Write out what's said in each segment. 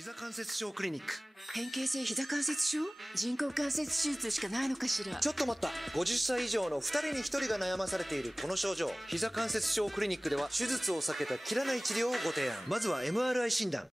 膝関節症クリニック。変形性膝関節症？人工関節手術しかないのかしら？ちょっと待った。50歳以上の2人に1人が悩まされているこの症状。膝関節症クリニックでは手術を避けた切らない治療をご提案。まずは MRI 診断。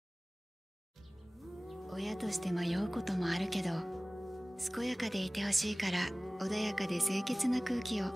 親として迷うこともあるけど健やかでいてほしいから穏やかで清潔な空気を。よ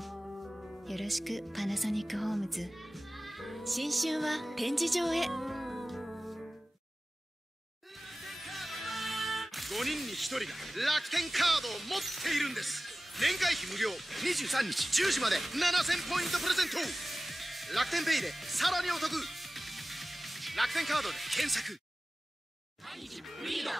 ろしくパナソニックホームズ。新春は展示場へ5人に1人が楽天カードを持っているんです。年会費無料。23日。10時まで。7000ポイントプレゼント。楽天ペイで。さらにお得。楽天カードで検索。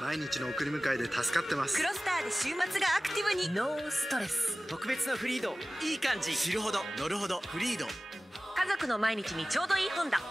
毎日の送り迎えで助かってます。クロスターで週末がアクティブに。ノーストレス。特別なフリード。いい感じ。知るほど。乗るほど。フリード。家族の毎日にちょうどいい本だ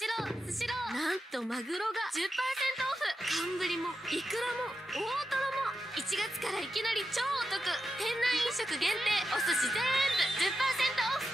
シロースシローなんとマグロが10%オフ寒ブリもイクラも大トロも1月からいきなり超お得。店内飲食限定お寿司全部10%オフ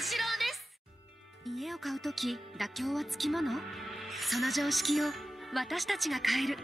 スシローです。家を買うとき妥協はつきもの。その常識を私たちが変える。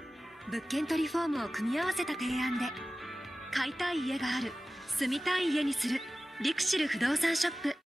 物件とリフォームを組み合わせた提案で買いたい家がある住みたい家にする。リクシル不動産ショップ。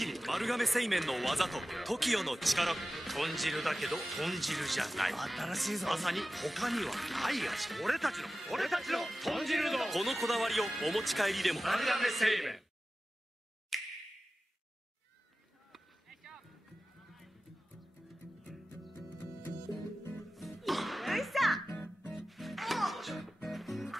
に丸亀製麺の技と TOKIO の力豚汁だけど豚汁じゃない。新しいぞ。まさに他にはない味。俺たちの俺たちの豚汁丼。このこだわりをお持ち帰りでも。丸亀製麺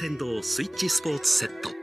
天堂スイッチスポーツセット。呼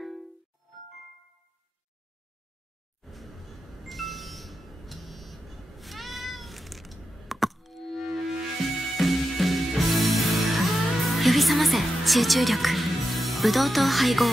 び覚ませ集中力。ブドウ糖配合。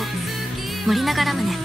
森永ラムネ。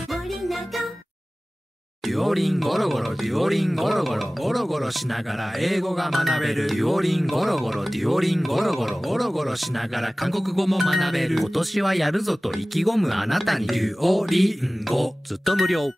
オリンゴロゴロデュオリンゴロゴロゴロゴロしながら英語が学べる。デュオリンゴロゴロデュオリンゴロゴロゴロゴロしながら韓国語も学べる。今年はやるぞと意気込むあなたに。デュオリンゴ。ずっと無料。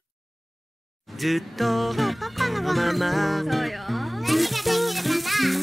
ずっとママそうよ。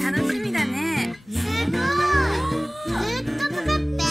楽しみだね。ず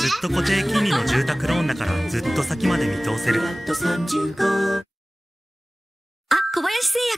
っと固定金利の住宅ローンだからずっと先まで見通せる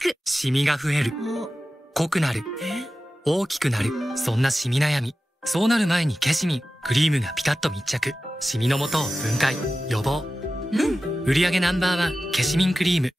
林製薬シミが増える。濃くなる。大きくなる。そんなシミ悩み。そうなる前にケシミンクリームがピタッと密着。シミのもとを分解。予防。うん。売上ナンバーワン。ケシミンクリーム。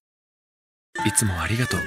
いつもありがとう。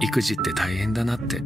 育児って大変だなって。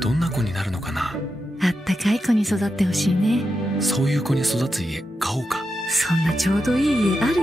どんな子になるのかな？あったかい子に育ってほしいね。そういう子に育つ家買おうか。そんなちょうどいい家ある？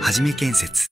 はじめ建設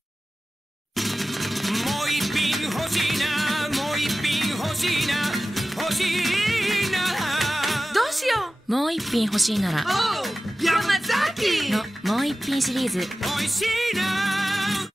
もう一品欲しいならう山崎のもう一品シリーズ。美味しいな。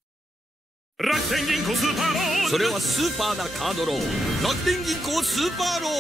楽天銀行スーパーローン。それはスーパーなカードローン。楽天銀行スーパーローン。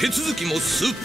手続きもスーパ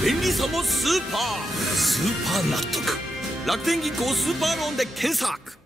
ー。便利さもスーパー。スーパー納得。楽天銀行スーパーローンで検索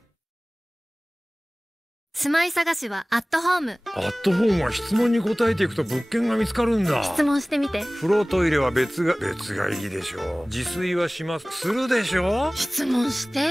住まい探しはアットホームアットホームは質問に答えていくと物件が見つかるんだ。質問してみて。風呂トイレは別が別がいいでしょう。自炊はします。するでしょ質問して。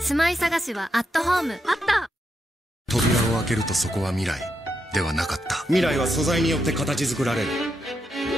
住まい探しはアットホームあった。扉を開けるとそこは未来ではなかった。未来は素材によって形作られる。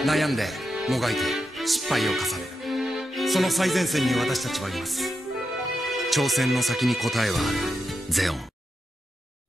悩んでもがいて失敗を重ねる。その最前線に私たちはいます。挑戦の先に答えはある。ゼオン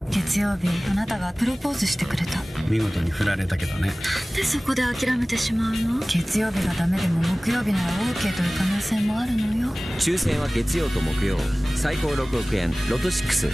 月曜日あなたがプロポーズしてくれた。見事に振られたけどね。でそこで諦めてしまうの？月曜日がダメでも木曜日なら OK という可能性もあるのよ。抽選は月曜と木曜。最高6億円ロト6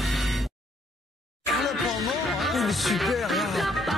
Une super là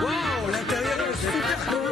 Waouh L'intérieur est super beau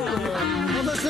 On va se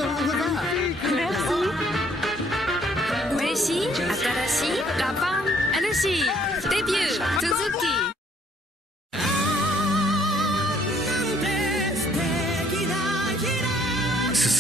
Merci 嬉しい？新しい？カバン LC デビュー続き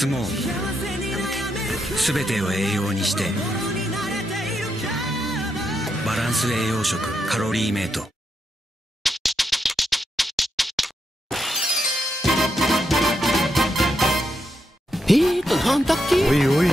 休もう全てを栄養にしてバランス栄養食カロリーメイト。えーとなんだっけ？おいおい。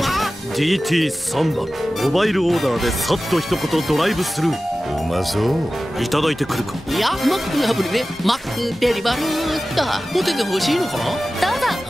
GT3 番モバイルオーダーでさっと一言ドライブスルー。うまそう。いただいてくるか。いやマックのアプリでマックデリバルー。だホテルで欲しいのかな？どうぞあ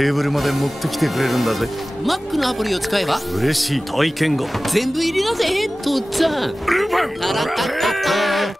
テーブルまで持ってきてくれるんだぜ。あマックのアプリを使えば？嬉しい。体験が全部入りだぜとっつぁんタラッタッタッタ